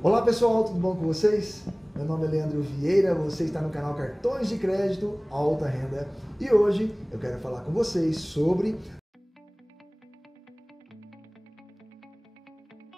Olá pessoal, tudo bom com vocês? Meu nome é Leandro Vieira, você está no canal Cartões de Crédito Alta Renda e hoje eu quero falar com vocês sobre.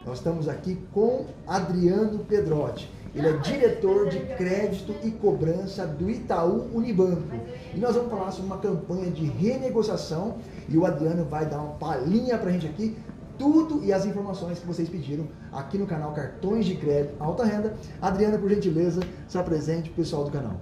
Nós estamos aqui com Adriano Pedrotti. Ele é diretor de crédito e cobrança do Itaú Unibanco. E nós vamos falar sobre uma campanha de renegociação e o Adriano vai dar uma palhinha pra gente aqui tudo e as informações que vocês pediram aqui no canal Cartões de Crédito Alta Renda. Adriana, por gentileza, se apresente o pessoal do canal.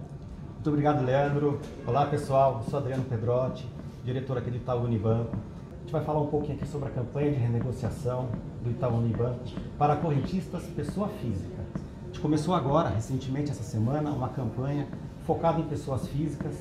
Muito obrigado, Leandro. Olá, pessoal. Eu sou Adriano Pedrotti, diretor aqui do Itaú Unibanco. A gente vai falar um pouquinho aqui sobre a campanha de renegociação do Itaú Unibanco para correntistas pessoa física. A gente começou agora, recentemente, essa semana, uma campanha focada em pessoas físicas,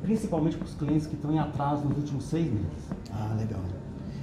principalmente para os clientes que estão em atraso nos últimos seis meses. Ah, legal.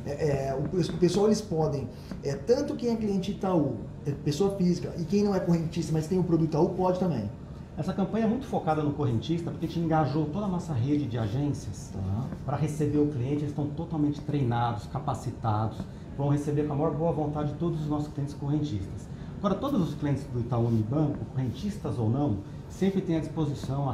É, é, o, pessoal eles podem, é, tanto quem é cliente Itaú, é pessoa física, e quem não é correntista, mas tem o produto Itaú, pode também. Essa campanha é muito focada no correntista, porque a gente engajou toda a nossa rede de agências tá. para receber o cliente. Eles estão totalmente treinados, capacitados, vão receber com a maior boa vontade todos os nossos clientes correntistas. Agora, todos os clientes do Itaú Unibanco, correntistas ou não, sempre têm à disposição a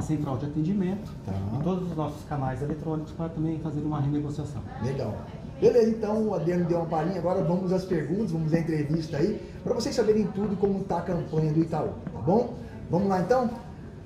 central de atendimento tá. e todos os nossos canais eletrônicos para também fazer uma renegociação. Legal. Beleza, então o Adriano deu uma palhinha, agora vamos às perguntas, vamos à entrevista aí, para vocês saberem tudo como está a campanha do Itaú, tá bom? Vamos lá então?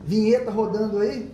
Vinheta rodando aí.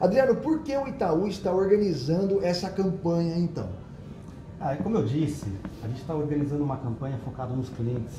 Adriano, por que o Itaú está organizando essa campanha então? Ah, como eu disse, a gente está organizando uma campanha focada nos clientes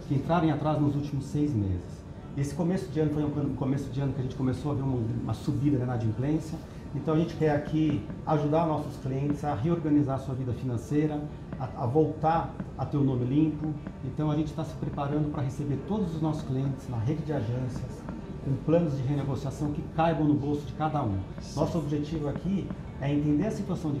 que entraram atrás nos últimos seis meses. Esse começo de ano foi um começo de ano que a gente começou a ver uma, uma subida na inadimplência então a gente quer aqui ajudar nossos clientes a reorganizar sua vida financeira, a, a voltar a ter o nome limpo. Então a gente está se preparando para receber todos os nossos clientes na rede de agências, com planos de renegociação que caibam no bolso de cada um. Nosso objetivo aqui é entender a situação de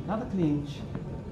cada cliente,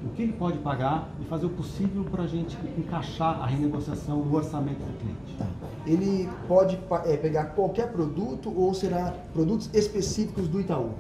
o que ele pode pagar e fazer o possível para a gente encaixar a renegociação no orçamento do cliente. Tá. Ele pode é, pegar qualquer produto ou será produtos específicos do Itaú?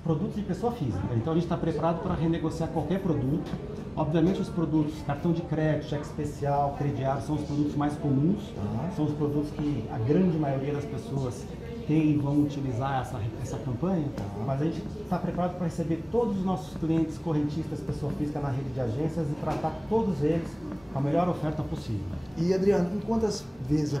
Produtos de pessoa física. Então a gente está preparado para renegociar qualquer produto. Obviamente os produtos cartão de crédito, cheque especial, crediário são os produtos mais comuns, tá. são os produtos que a grande maioria das pessoas tem e vão utilizar essa, essa campanha, tá. mas a gente está preparado para receber todos os nossos clientes correntistas, pessoa física na rede de agências e tratar todos eles com a melhor oferta possível. E Adriano, em quantas vezes vai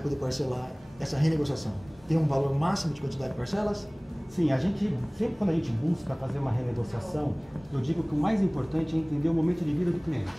poder parcelar essa renegociação? Tem um valor máximo de quantidade de parcelas? Sim, a gente, sempre quando a gente busca fazer uma renegociação, eu digo que o mais importante é entender o momento de vida do cliente.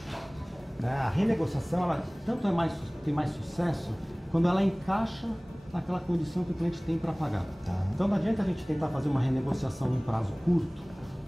Né? A renegociação, ela tanto é mais, tem mais sucesso quando ela encaixa naquela condição que o cliente tem para pagar. Tá. Então não adianta a gente tentar fazer uma renegociação em prazo curto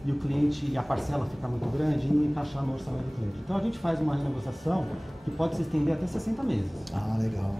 e o cliente e a parcela ficar muito grande e não encaixar no orçamento do cliente. Então a gente faz uma renegociação que pode se estender até 60 meses. Ah, legal.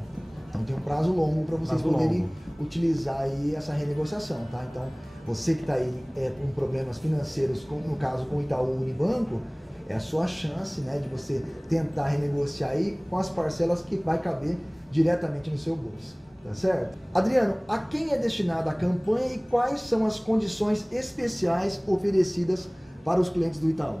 Então tem um prazo longo para vocês prazo poderem longo. utilizar aí essa renegociação, tá? Então você que está aí é, com problemas financeiros, com, no caso com o Itaú Unibanco, é a sua chance né, de você tentar renegociar aí com as parcelas que vai caber diretamente no seu bolso. Tá certo? Adriano, a quem é destinada a campanha e quais são as condições especiais oferecidas para os clientes do Itaú?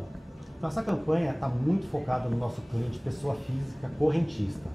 Nossa campanha está muito focada no nosso cliente pessoa física correntista.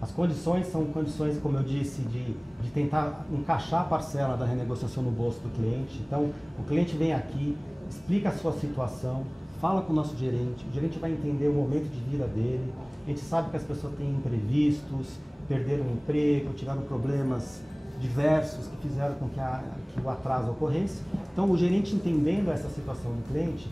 As condições são condições, como eu disse, de, de tentar encaixar a parcela da renegociação no bolso do cliente. Então, o cliente vem aqui, explica a sua situação, fala com o nosso gerente, o gerente vai entender o momento de vida dele. A gente sabe que as pessoas têm imprevistos, perderam o emprego, tiveram problemas diversos que fizeram com que, a, que o atraso ocorresse. Então, o gerente entendendo essa situação do cliente,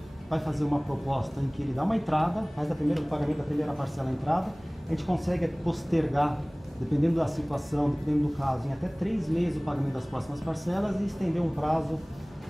vai fazer uma proposta em que ele dá uma entrada, faz a primeira, o pagamento da primeira parcela entrada a gente consegue postergar, dependendo da situação, dependendo do caso, em até três meses o pagamento das próximas parcelas e estender um prazo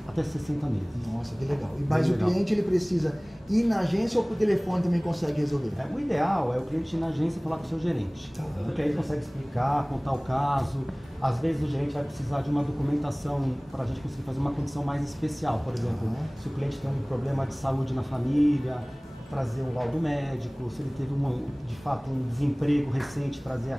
até 60 meses. Nossa, que legal. E, mas o cliente ele precisa ir na agência ou por telefone também consegue resolver? É, o ideal é o cliente ir na agência e falar com o seu gerente. Tá. Porque aí ele consegue explicar, contar o caso. Às vezes o gerente vai precisar de uma documentação para a gente conseguir fazer uma condição mais especial. Por exemplo, tá. se o cliente tem um problema de saúde na família, trazer um laudo médico, se ele teve uma, de fato um desemprego recente, trazer a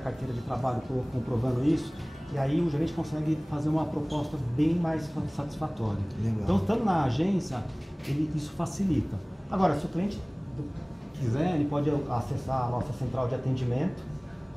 carteira de trabalho comprovando isso. E aí o gerente consegue fazer uma proposta bem mais satisfatória. Legal. Então, estando na agência, ele, isso facilita. Agora, se o cliente quiser, ele pode acessar a nossa central de atendimento,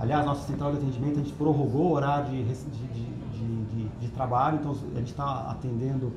Aliás, nossa central de atendimento, a gente prorrogou o horário de, de, de, de, de trabalho, então a gente está atendendo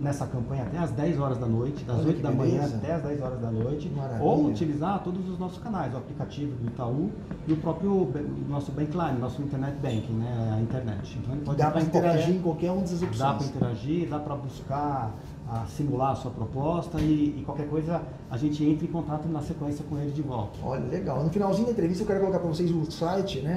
nessa campanha até às 10 horas da noite, das Olha 8 da manhã até às 10 horas da noite, Maravilha. ou utilizar todos os nossos canais, o aplicativo do Itaú e o próprio nosso Bankline, nosso internet banking, né, a internet. Então ele pode dá para interagir em qualquer uma das opções. Dá para interagir, dá para buscar a simular a sua proposta e, e, qualquer coisa a gente entra em contato na sequência com ele de volta. Olha, legal. No finalzinho da entrevista eu quero colocar para vocês o site, né?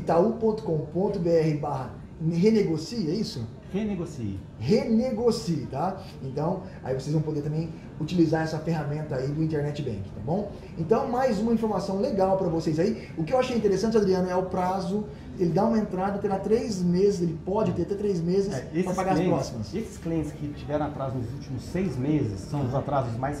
itaú.com.br barra renegocia, é isso? Renegocie. Renegocie, tá? Então, aí vocês vão poder também utilizar essa ferramenta aí do Internet Bank, tá bom? Então, mais uma informação legal para vocês aí. O que eu achei interessante, Adriano, é o prazo. Ele dá uma entrada, terá três meses, ele pode ter até três meses é, para pagar clientes, as próximas. Esses clientes que tiveram atraso nos últimos seis meses, são os atrasos mais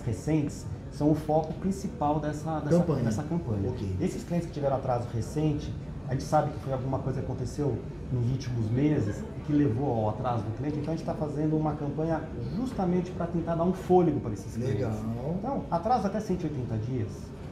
recentes, são o foco principal dessa, dessa campanha. Dessa campanha. Okay. Esses clientes que tiveram atraso recente, a gente sabe que foi alguma coisa que aconteceu nos últimos meses que levou ao atraso do cliente, então a gente está fazendo uma campanha justamente para tentar dar um fôlego para esses clientes. Legal. Então, atraso até 180 dias,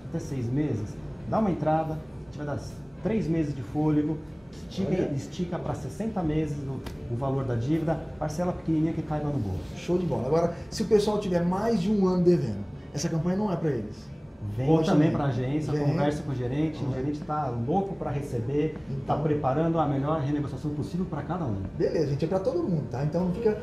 até seis meses, dá uma entrada, a gente vai dar três meses de fôlego, estica, estica para 60 meses o, o, valor da dívida, parcela pequenininha que caiba no bolso. Show de bola. Agora, se o pessoal tiver mais de um ano devendo, essa campanha não é para eles. Vem também para a agência, conversa com o gerente, o gerente está louco para receber, está então, preparando a melhor renegociação possível para cada um. Beleza, gente, é para todo mundo, tá? Então não fica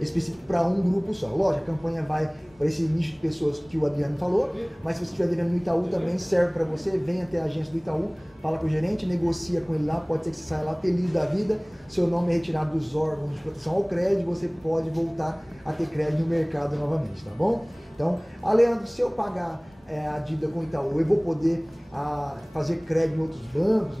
específico para um grupo só. Lógico, a campanha vai para esse nicho de pessoas que o Adriano falou, mas se você estiver devendo no Itaú também serve para você, vem até a agência do Itaú, fala com o gerente, negocia com ele lá, pode ser que você saia lá feliz da vida, seu nome é retirado dos órgãos de proteção ao crédito, você pode voltar a ter crédito no mercado novamente, tá bom? Então, Leandro, se eu pagar é, a dívida com o Itaú, eu vou poder a, ah, fazer crédito em outros bancos,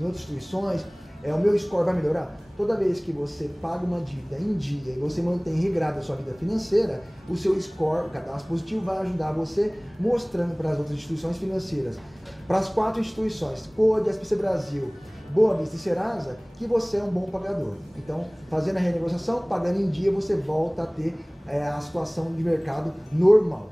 em outras instituições, é, o meu score vai melhorar. Toda vez que você paga uma dívida em dia e você mantém regrada a sua vida financeira, o seu score, o cadastro positivo, vai ajudar você mostrando para as outras instituições financeiras, para as quatro instituições, CODE, SPC Brasil, Boa Vista e Serasa, que você é um bom pagador. Então, fazendo a renegociação, pagando em dia, você volta a ter é, a situação de mercado normal,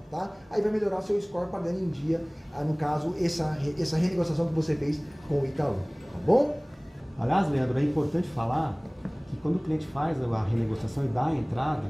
tá? Aí vai melhorar seu score pagando em dia, ah, no caso, essa, essa renegociação que você fez com o Itaú, tá bom? Aliás, Leandro, é importante falar que quando o cliente faz a renegociação e dá a entrada,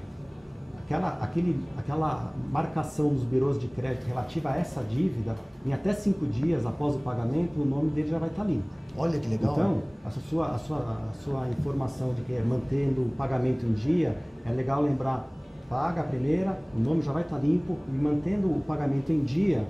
aquela, aquele, aquela marcação nos birôs de crédito relativa a essa dívida, em até cinco dias após o pagamento, o nome dele já vai estar limpo. Olha que legal. Então, a sua, a sua, a sua informação de que é mantendo o pagamento em dia, é legal lembrar, paga a primeira, o nome já vai estar limpo e mantendo o pagamento em dia,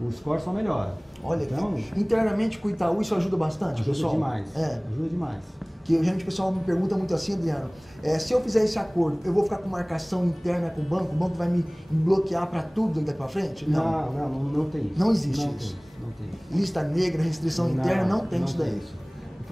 o score só melhora. Olha, então, que, internamente com o Itaú isso ajuda bastante, ajuda pessoal? demais. É. Ajuda demais. Que geralmente o pessoal me pergunta muito assim, Adriano, é, se eu fizer esse acordo, eu vou ficar com marcação interna com o banco? O banco vai me bloquear para tudo daqui para frente? Não, não, não, não, tem isso. Não existe não isso. Tem, não tem. Lista negra, restrição não, interna, não tem não isso daí. Isso.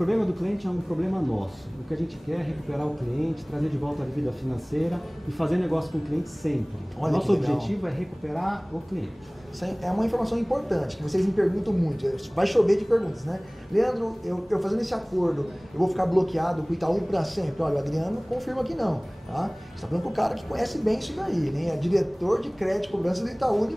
O problema do cliente é um problema nosso. O que a gente quer é recuperar o cliente, trazer de volta a vida financeira e fazer negócio com o cliente sempre. Olha Nosso objetivo é recuperar o cliente. Isso é uma informação importante, que vocês me perguntam muito. Vai chover de perguntas, né? Leandro, eu, eu fazendo esse acordo, eu vou ficar bloqueado com o Itaú para sempre? Olha, o Adriano confirma que não, tá? Você está falando com o cara que conhece bem isso daí, né? É diretor de crédito e cobrança do Itaú de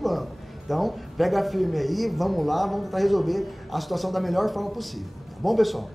banco. Então, pega firme aí, vamos lá, vamos tentar resolver a situação da melhor forma possível. Tá bom, pessoal?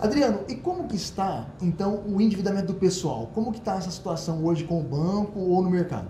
Adriano, e como que está, então, o endividamento do pessoal? Como que está essa situação hoje com o banco ou no mercado?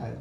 É,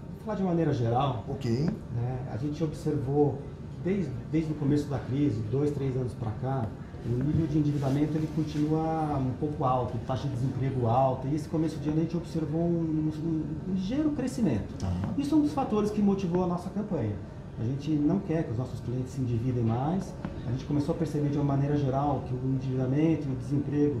falar de maneira geral, ok. Né, a gente observou desde, desde o começo da crise, dois, três anos para cá, o nível de endividamento ele continua um pouco alto, taxa de desemprego alta, e esse começo de ano a gente observou um, um, um ligeiro crescimento. Uhum. Isso é um dos fatores que motivou a nossa campanha. A gente não quer que os nossos clientes se endividem mais. A gente começou a perceber de uma maneira geral que o endividamento e o desemprego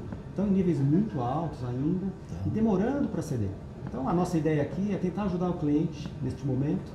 estão em níveis muito altos ainda tá. e demorando para ceder. Então, a nossa ideia aqui é tentar ajudar o cliente neste momento,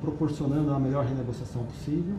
proporcionando a melhor renegociação possível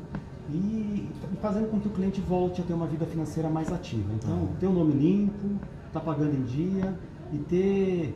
e fazendo com que o cliente volte a ter uma vida financeira mais ativa. Então, uhum. ter o um nome limpo, estar tá pagando em dia e ter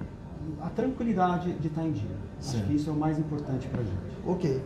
a tranquilidade de estar tá em dia. Sim. Acho que isso é o mais importante para a gente. Ok,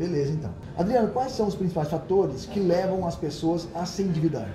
beleza então. Adriano, quais são os principais fatores que levam as pessoas a se endividar?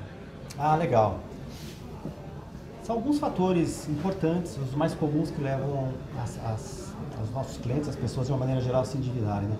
Ah, legal. São alguns fatores importantes, os mais comuns que levam as, as, os nossos clientes, as pessoas de uma maneira geral, a se endividarem. Né?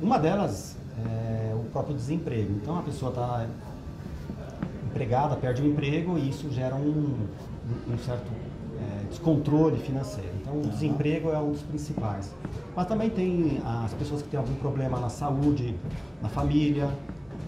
Uma delas é o próprio desemprego. Então a pessoa está empregada perde o emprego e isso gera um, um certo é, descontrole financeiro. Então, o desemprego é um dos principais. Mas também tem as pessoas que têm algum problema na saúde, na família.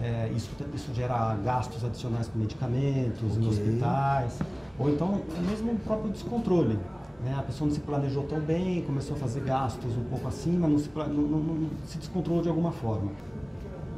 É, isso, isso gera gastos adicionais com medicamentos, okay. em hospitais. Ou então, mesmo o próprio descontrole. Né? A pessoa não se planejou tão bem, começou a fazer gastos um pouco acima, não se, não, não, não se descontrolou de alguma forma.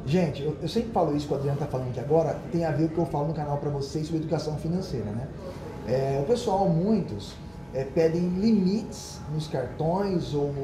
Gente, eu, eu, sempre falo isso que o Adriano está falando aqui agora, tem a ver com o que eu falo no canal para vocês sobre educação financeira, né? É, o pessoal, muitos, é, pedem limites nos cartões ou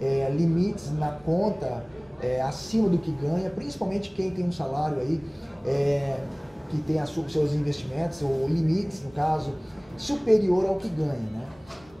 é, limites na conta é, acima do que ganha, principalmente quem tem um salário aí é, que tem os seus investimentos ou limites, no caso, superior ao que ganha, né?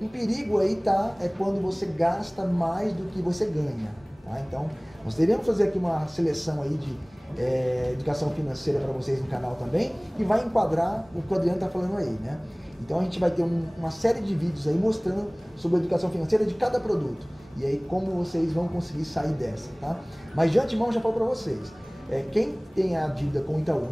Um perigo aí tá é quando você gasta mais do que você ganha, tá? Então, nós teríamos fazer aqui uma seleção aí de é, educação financeira para vocês no canal também, que vai enquadrar o que o Adriano está falando aí, né? Então a gente vai ter um, uma série de vídeos aí mostrando sobre a educação financeira de cada produto. E aí como vocês vão conseguir sair dessa, tá? Mas de antemão já falo para vocês, é, quem tem a dívida com o Itaú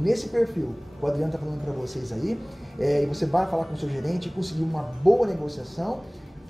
nesse perfil, o Adriano está falando para vocês aí, é, e você vai falar com o seu gerente e conseguir uma boa negociação,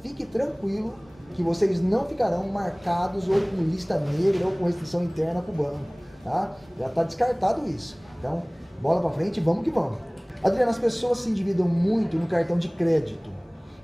fique tranquilo que vocês não ficarão marcados ou com lista negra ou com restrição interna para o banco, tá? Já está descartado isso. Então, bola para frente, vamos que vamos. Adriana, as pessoas se endividam muito no cartão de crédito.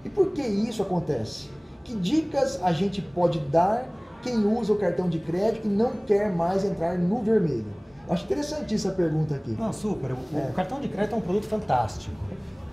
E por que isso acontece? Que dicas a gente pode dar quem usa o cartão de crédito e não quer mais entrar no vermelho? Acho interessante essa pergunta aqui. Não, super. O, é. o cartão de crédito é um produto fantástico.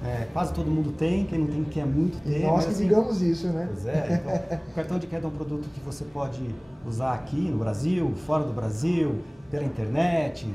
É, quase todo mundo tem, quem não tem quer muito ter. Nós que assim, digamos isso, né? Pois é. Então, o cartão de crédito é um produto que você pode usar aqui no Brasil, fora do Brasil, pela internet.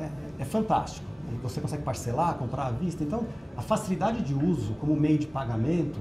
É, é fantástico. Você consegue parcelar, comprar à vista. Então, a facilidade de uso como meio de pagamento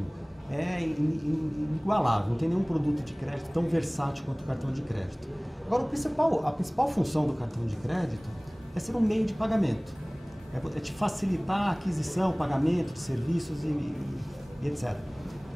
é inigualável. Não tem nenhum produto de crédito tão versátil quanto o cartão de crédito. Agora, o principal, a principal função do cartão de crédito é ser um meio de pagamento é, é te facilitar a aquisição, pagamento de serviços e, e, e etc.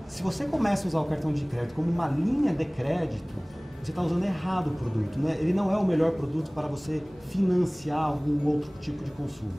Se você começa a usar o cartão de crédito como uma linha de crédito, você está usando errado o produto. Né? Ele não é o melhor produto para você financiar algum outro tipo de consumo.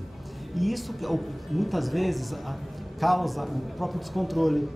E isso, muitas vezes, causa o próprio descontrole.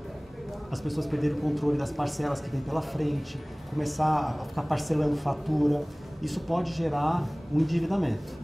As pessoas perderem o controle das parcelas que vem pela frente, começar a ficar parcelando fatura. Isso pode gerar um endividamento.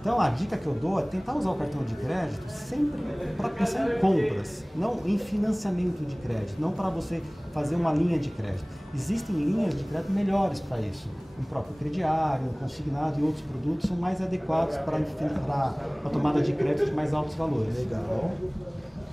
Então a dica que eu dou é tentar usar o cartão de crédito sempre para pensar em compras, não em financiamento de crédito, não para você fazer uma linha de crédito. Existem linhas de crédito melhores para isso. O próprio crediário, o consignado e outros produtos são mais adequados para a tomada de crédito de mais altos valores. Legal.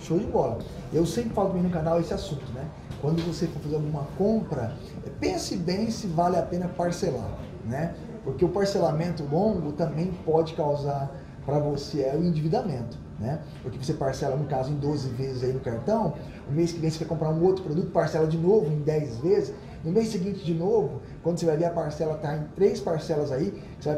Show de bola. Eu sempre falo também no canal esse assunto, né? Quando você for fazer alguma compra, pense bem se vale a pena parcelar, né? Porque o parcelamento longo também pode causar para você é o endividamento, né? Porque você parcela, no caso, em 12 vezes aí no cartão, no mês que vem você quer comprar um outro produto, parcela de novo em 10 vezes, no mês seguinte de novo, quando você vai ver a parcela está em três parcelas aí, você vai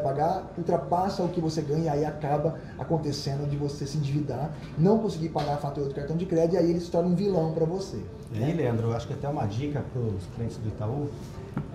pagar, ultrapassa o que você ganha, aí acaba acontecendo de você se endividar, não conseguir pagar a fatura do cartão de crédito, e aí ele se torna um vilão para você. E aí, Leandro, eu acho que até uma dica para os clientes do Itaú,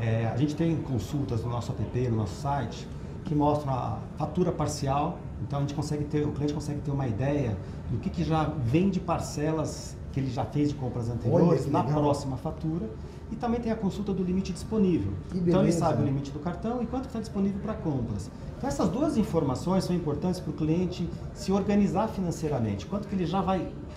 é, a gente tem consultas no nosso app, no nosso site, que mostram a fatura parcial. Então a gente consegue ter, o cliente consegue ter uma ideia do que, que já vem de parcelas que ele já fez de compras anteriores Olha, na próxima fatura. E também tem a consulta do limite disponível. então ele sabe o limite do cartão e quanto está disponível para compras. Então essas duas informações são importantes para o cliente se organizar financeiramente. Quanto que ele já vai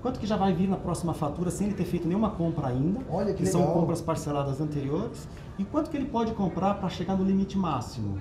quanto que já vai vir na próxima fatura sem ele ter feito nenhuma compra ainda, Olha que, que são compras parceladas anteriores, e quanto que ele pode comprar para chegar no limite máximo.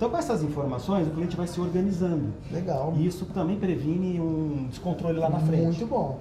Então, com essas informações, o cliente vai se organizando. Legal. E isso também previne um descontrole lá na frente. Muito bom.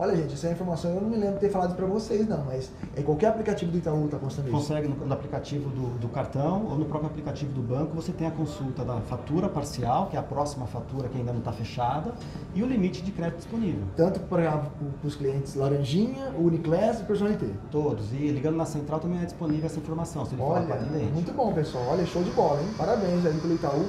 Olha, gente, essa informação eu não me lembro de ter falado para vocês, não, mas em qualquer aplicativo do Itaú está constando isso. Consegue no, no aplicativo do, do, cartão ou no próprio aplicativo do banco, você tem a consulta da fatura parcial, que é a próxima fatura que ainda não está fechada, e o limite de crédito disponível. Tanto para os clientes Laranjinha, Uniclass e Personalité? Todos. E ligando na central também é disponível essa informação, se ele Olha, falar para Muito bom, pessoal. Olha, show de bola, hein? Parabéns aí pelo Itaú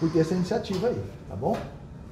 por ter essa iniciativa aí, tá bom?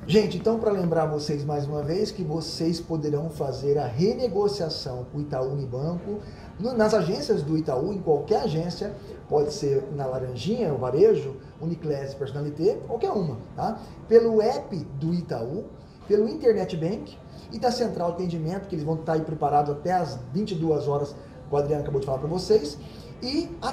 Gente, então para lembrar vocês mais uma vez que vocês poderão fazer a renegociação com o Itaú Unibanco nas agências do Itaú, em qualquer agência, pode ser na Laranjinha, o Varejo, Uniclass, Personalité, qualquer uma, tá? Pelo app do Itaú pelo Internet Bank e da Central Atendimento, que eles vão estar aí preparados até as 22 horas, o Adriano acabou de falar para vocês. E a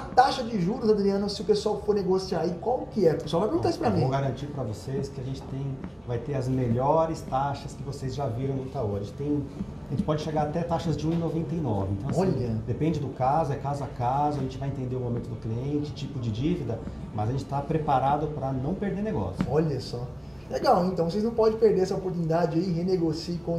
taxa de juros, Adriano, se o pessoal for negociar aí, qual que é? O pessoal vai perguntar isso para mim. Vou garantir para vocês que a gente tem, vai ter as melhores taxas que vocês já viram no Itaú. A gente, tem, a gente pode chegar até taxas de 1,99. Então, assim, Olha. depende do caso, é caso a caso, a gente vai entender o momento do cliente, tipo de dívida, mas a gente está preparado para não perder negócio. Olha só. Legal, então vocês não podem perder essa oportunidade aí, renegocie com o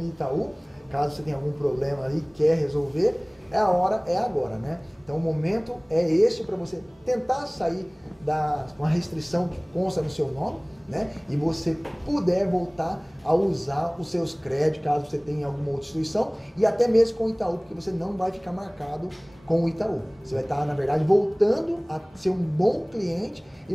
Itaú, caso você tenha algum problema aí, quer resolver, é a hora, é agora, né? Então o momento é esse para você tentar sair da uma restrição que consta no seu nome, né? E você puder voltar a usar os seus créditos, caso você tenha alguma outra instituição, e até mesmo com o Itaú, porque você não vai ficar marcado com o Itaú. Você vai estar, na verdade, voltando a ser um bom cliente e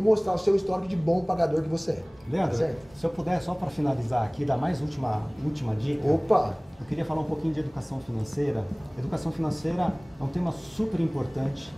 mostrar o seu histórico de bom pagador que você é. Leandro, Tá se eu puder, só para finalizar aqui, dar mais última, última dica. Opa! Eu queria falar um pouquinho de educação financeira. Educação financeira é um tema super importante.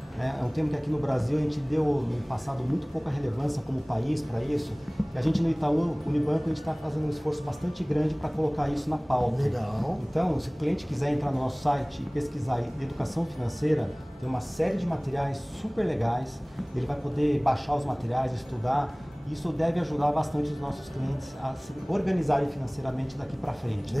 Né? É um tema que aqui no Brasil a gente deu no passado muito pouca relevância como país para isso. E a gente no Itaú, Unibanco, a gente está fazendo um esforço bastante grande para colocar isso na pauta. Legal. Então, se o cliente quiser entrar no nosso site e pesquisar educação financeira, tem uma série de materiais super legais. Ele vai poder baixar os materiais, estudar. Isso deve ajudar bastante os nossos clientes a se organizarem financeiramente daqui para frente. tá?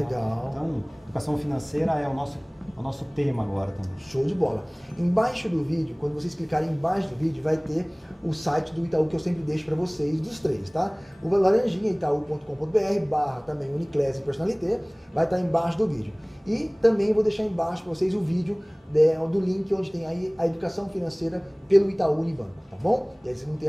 Legal. Então, educação financeira é o nosso, o nosso tema agora também. Show de bola. Embaixo do vídeo, quando vocês clicarem embaixo do vídeo, vai ter o site do Itaú que eu sempre deixo para vocês, dos três, tá? O laranjinha itaú.com.br barra também Uniclass e Personalité vai estar embaixo do vídeo. E também vou deixar embaixo para vocês o vídeo de- do link onde tem aí a educação financeira pelo Itaú Unibanco, tá bom? E aí vocês vão ter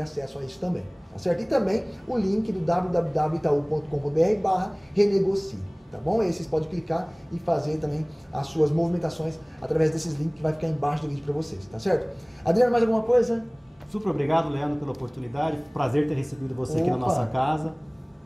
acesso a isso também, tá certo? E também o link do www.itaú.com.br barra renegocie. Tá bom? Aí vocês podem clicar e fazer também as suas movimentações através desses links que vai ficar embaixo do vídeo para vocês, tá certo? Adriano, mais alguma coisa? Super obrigado, Leandro, pela oportunidade. Prazer ter recebido você aqui na Opa. nossa casa.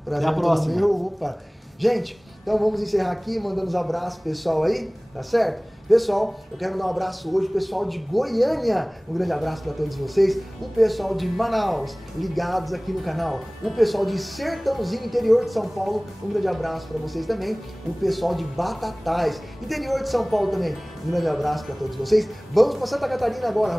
Prazer Até a próxima. Meu. Opa. Gente, então vamos encerrar aqui, mandando os abraços pessoal aí, tá certo? Pessoal, eu quero mandar um abraço hoje, pessoal de Goiânia, um grande abraço para todos vocês, o pessoal de Manaus, ligados aqui no canal, o pessoal de Sertãozinho, interior de São Paulo, um grande abraço para vocês também, o pessoal de Batatais, interior de São Paulo também, um grande abraço para todos vocês. Vamos para Santa Catarina agora,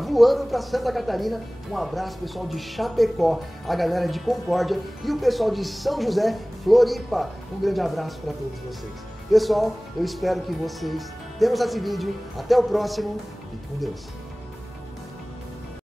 voando para Santa Catarina, um abraço pessoal de Chapecó, a galera de Concórdia. E o pessoal de São José, Floripa, um grande abraço para todos vocês. Pessoal, eu espero que vocês tenham gostado desse vídeo. Até o próximo. Fique com Deus.